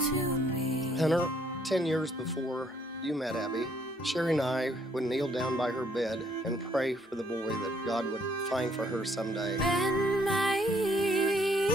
Hunter, 10 years before you met Abbey, Sherry and I would kneel down by her bed and pray for the boy that God would find for her someday. In my ear,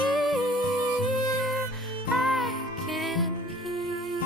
I can hear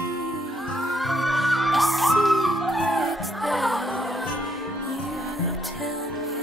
a secret that you tell me.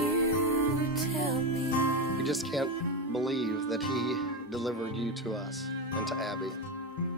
You tell me. We just can't believe that he delivered you to us and to Abbey.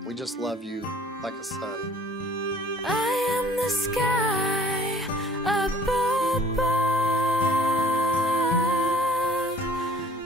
We just love you like a son. I am the sky above,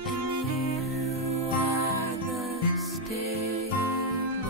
and you are the.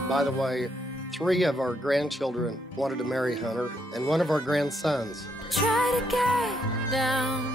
By the way, three of our grandchildren wanted to marry Hunter, and one of our grandsons. Try to get down,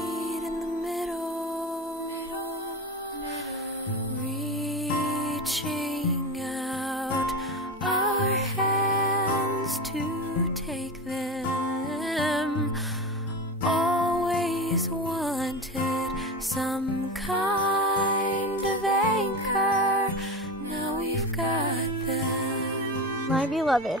some kind of anchor. Now we've got them. My beloved,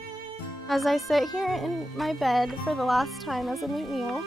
as I sit here in my bed for the last time as a McNeil,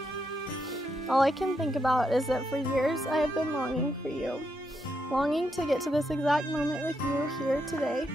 all I can think about is that for years I have been longing for you, longing to get to this exact moment with you here today.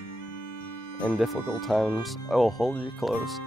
In difficult times, I will hold you close,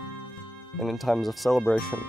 and in times of celebration,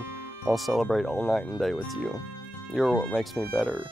I'll celebrate all night and day with you. You are what makes me better.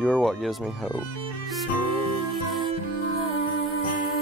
You are what gives me hope. Sweet and low,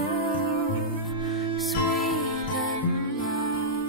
sweet and low.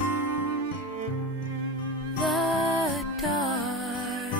The dark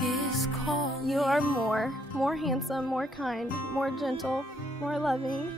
is calling. You are more, more handsome, more kind, more gentle, more loving,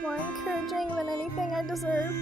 more encouraging than anything I deserve.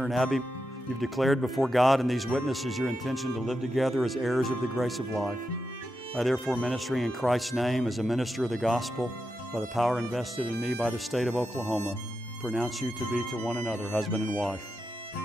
Hunter and Abbey, you've declared before God and these witnesses your intention to live together as heirs of the grace of life. I therefore, ministering in Christ's name as a minister of the gospel, by the power invested in me by the state of Oklahoma, pronounce you to be to one another husband and wife,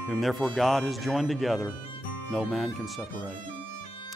whom therefore God has joined together, no man can separate.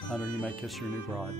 Hunter, you may kiss your new bride.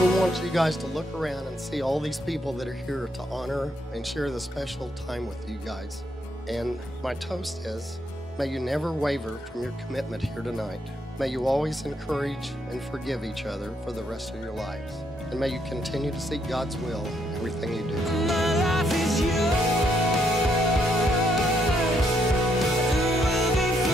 We want you guys to look around and see all these people that are here to honor and share the special time with you guys. And my toast is may you never waver from your commitment here tonight. May you always encourage and forgive each other for the rest of your lives. And may you continue to seek God's will in everything you do.